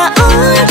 cả ơi.